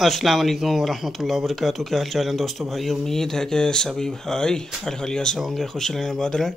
अस्सलाम वालेकुम रहमतुल्लाहि व बरकातहू क्या हाल चाल है दोस्तों भाई? उम्मीद है कि सभी भाई हर हलिया से होंगे, खुश रहें, आबाद रहें।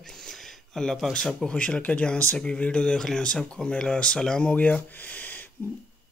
अल्लाह पाक सबको खुश रखे। जहाँ से भी वीडियो देख रहे हैं सबको मेरा सलाम हो गया।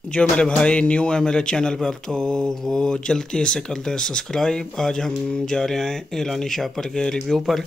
जो मेरे भाई न्यू है मेरे चैनल पर तो वो जल्दी से कर दे सब्सक्राइब। आज हम जा रहे हैं ईरानी शापर के रिव्यू पर।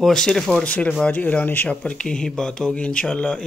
और सिर्फ़ और सिर्फ़ आज ईरानी शापर की ही बात होगी। इन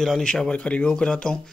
ईरानी शापर का रिव्यू कराता हूँ।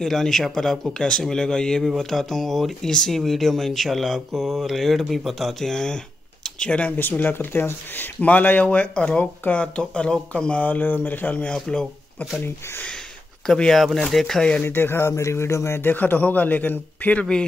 ईरानी शापर आपको कैसे मिलेगा ये भी बताता हूँ और इसी वीडियो में इंशाल्लाह आपको रेट भी बताते हैं। चलें बिस्मिल्लाह करते हैं। माल आया हुआ है अरोक का तो अरोक का माल मेरे ख्याल में आप लोग पता नहीं कभी आपने देखा या नहीं देखा मेरी वीडियो में। देखा तो होगा, लेकिन फिर भी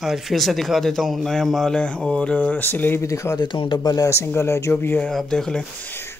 आज फिर से दिखा देता हूँ, नया माल है और सिलाई भी दिखा देता हूँ, डबल है, सिंगल है, जो भी है, आप देख लें।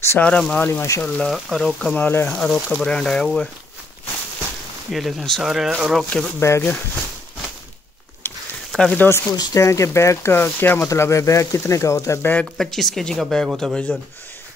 सारा माल ही माशाल्लाह अरोक का माल है, अरोक का ब्रांड आया हुआ है। ये देखें सारे रॉक के बैग है। काफ़ी दोस्त पूछते हैं कि बैग का क्या मतलब है? बैग कितने का होता है? बैग 25 केजी का बैग होता है भाईजान।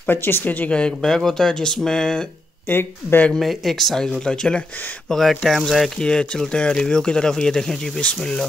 25 केजी का एक बैग होता है जिसमें एक बैग में एक साइज़ होता है। चलें, बगैर टाइम ज़ाय किए चलते हैं रिव्यू की तरफ़। ये देखें जी, बिस्मिल्लाह।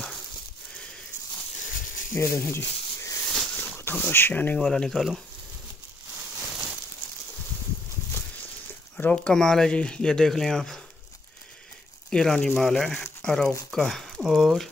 ये देखें जी, थोड़ा शाइनिंग वाला निकालो। रॉक का माल है जी, ये देख लें आप। ईरानी माल है अरब का। और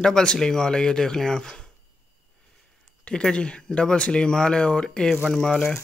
डबल सिलाई माल है, ये देख लें आप। ठीक है जी, डबल सिलाई माल है और ए वन माल है।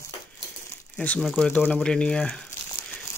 इसमें कोई दो नंबर नहीं है।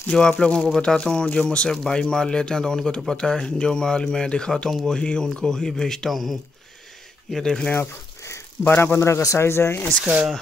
जो आप लोगों को बताता हूँ, जो मुझसे भाई माल लेते हैं तो उनको तो पता है, जो माल मैं दिखाता हूँ, वही उनको ही भेजता हूँ। ये देख लें आप। बारह पंद्रह का साइज़ है, इसका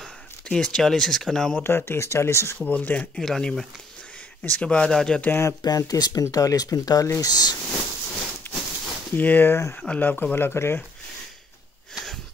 तीस चालीस इसका नाम होता है, तीस चालीस इसको बोलते हैं ईरानी में। इसके बाद आ जाते हैं पैंतीस, पैंतालीस पैंतालीस। ये अल्लाह आपका भला करे।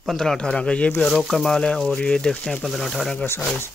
पंद्रह अठारह का ये भी अरोक का माल है और ये देखते हैं पंद्रह अठारह का साइज़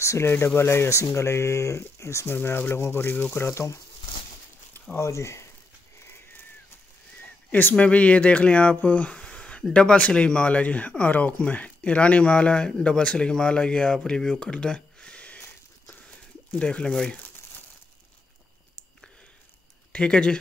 सिलाई डबल है या सिंगल है ये, इसमें मैं आप लोगों को रिव्यू कराता हूँ। और जी। इसमें भी ये देख लें आप, डबल सिलाई माल है जी अरोक में। ईरानी माल है, डबल सिलाई माल है, ये आप रिव्यू कर दें। देख लें भाई। ठीक है जी।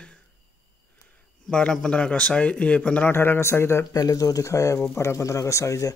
बारह पंद्रह का साइज़, ये पंद्रह अठारह का साइज़ है। पहले जो दिखाया है वो बारह पंद्रह का साइज़ है।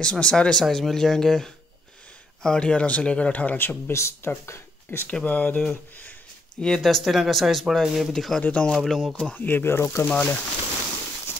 इसमें सारे साइज़ मिल जाएँगे। आठ, ग्यारह से लेकर अठारह, छब्बीस तक। इसके बाद ये दस, तेरह का साइज़ पड़ा है, ये भी दिखा देता हूँ आप लोगों को। ये भी अरोक का माल है।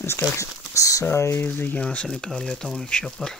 इसका साइज़ यहाँ से निकाल लेता हूँ एक शपर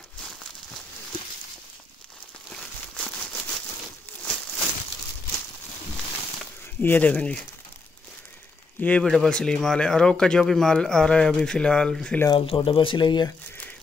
ये देखें जी। ये भी डबल सिलाई माल है। अरोक का जो भी माल आ रहा है अभी फ़िलहाल फ़िलहाल तो डबल सिलाई है।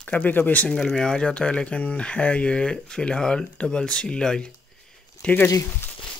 कभी कभी सिंगल में आ जाता है, लेकिन है ये फ़िलहाल डबल सिलाई। ठीक है जी?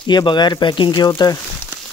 ये बग़ैर पैकिंग के होता है।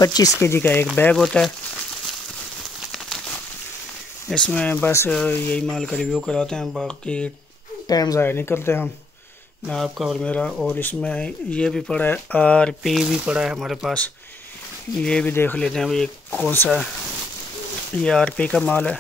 पच्चीस के जी का एक बैग होता है। इसमें बस यही माल का रिव्यू कराते हैं। बाकी टाइम ज़ाया नहीं करते हम। ना आपका और मेरा, और इसमें ये भी पड़ा है आर पी भी पड़ा है हमारे पास। ये भी देख लेते हैं अभी कौन सा ये आर पी का माल है।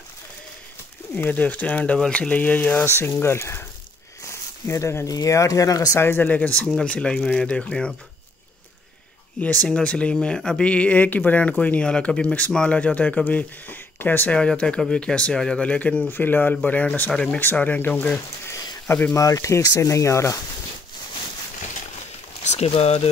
ये देखते हैं डबल सिलाई है या सिंगल ये देखें जी, ये आठ ग्यारह का साइज़ है, लेकिन सिंगल सिलाई में ये देख लें आप। ये सिंगल सिलाई में, अभी एक ही ब्रांड कोई नहीं आ रहा, कभी मिक्स माल आ जाता है, कभी कैसे आ जाता है, कभी कैसे आ जाता है, लेकिन फ़िलहाल ब्रांड सारे मिक्स आ रहे हैं, क्योंकि अभी माल ठीक से नहीं आ रहा। इसके बाद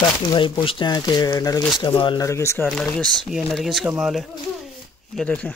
काफ़ी भाई पूछते हैं कि नरगिस का माल, नरगिस का, नरगिस, ये नरगिस का माल है। ये देखें।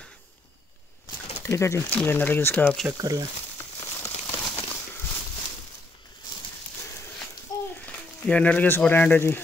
ठीक है जी, ये नरगिस का आप चेक कर लें ये नरगिस ब्रांड है जी,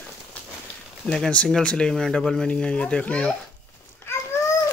लेकिन सिंगल सिलाई में डबल में नहीं है, ये देख लें आप।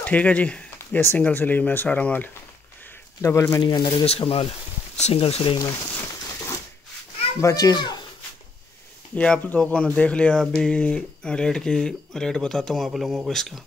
ठीक है जी, ये सिंगल सिलाई में सारा माल। डबल में नहीं है नरगिस का माल सिंगल सिलाई में। बची ये आप लोगों ने देख लिया, अभी रेट की, रेट बताता हूँ आप लोगों को इसका।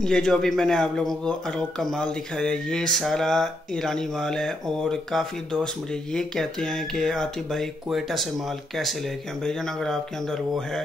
ये जो अभी मैंने आप लोगों को अरोक का माल दिखाया, ये सारा ईरानी माल है और काफ़ी दोस्त मुझे ये कहते हैं कि आतिफ भाई, कोयटा से माल कैसे लेके आए? भाईजान अगर आपके अंदर वो है,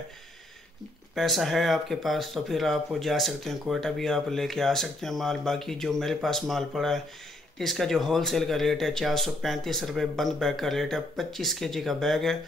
पैसा है आपके पास तो फिर आप जा सकते हैं, कोयटा भी आप लेके आ सकते हैं माल। बाकी जो मेरे पास माल पड़ा है इसका जो होल सेल का रेट है चार सौ पैंतीस रुपये बंद बैग का रेट है, पच्चीस के जी का बैग है।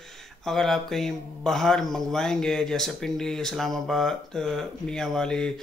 अगर आप कहीं बाहर मंगवाएँगे, जैसे पिंडी, इस्लामाबाद मियाँ वाली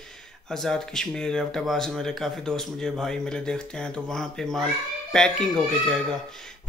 आज़ाद कश्मीर एबटाबाद से मेरे काफ़ी दोस्त मुझे भाई मेरे देखते हैं तो वहाँ पे माल पैकिंग होके जाएगा।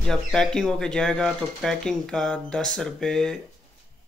जब पैकिंग होके जाएगा तो पैकिंग का दस रुपये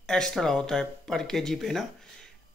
एक्स्ट्रा होता है पर के जी पे ना।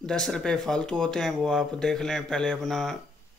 दस रुपये फालतू होते हैं, वो आप देख लें, पहले अपना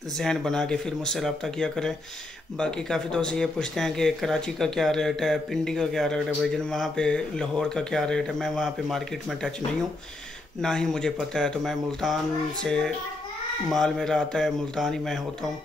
जहन बना के फिर मुझसे रबता किया करें। बाकी काफ़ी दोस्त ये पूछते हैं कि कराची का क्या रेट है, पिंडी का क्या रेट है भाई जिन वहाँ पे लाहौर का क्या रेट है? मैं वहाँ पे मार्केट में टच नहीं हूँ। ना ही मुझे पता है तो मैं मुल्तान से माल मेरा आता है, मुल्तान ही मैं होता हूँ।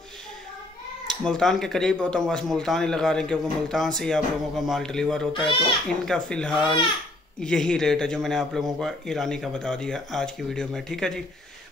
मुल्तान के करीब होता हूँ, बस मुल्तान ही लगा रहे हैं, क्योंकि मुल्तान से ही आप लोगों का माल डिलीवर होता है। तो इनका फ़िलहाल यही रेट है जो मैंने आप लोगों को ईरानी का बता दिया आज की वीडियो में। ठीक है जी?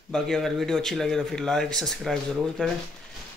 बाकी अगर वीडियो अच्छी लगे तो फिर लाइक सब्सक्राइब ज़रूर करें।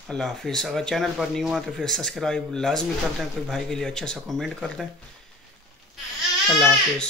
अल्लाह हाफिज़। अगर चैनल पर नहीं हुआ तो फिर सब्सक्राइब लाजमी कर दें कोई भाई के लिए अच्छा सा कमेंट कर दें अल्लाह हाफिज़।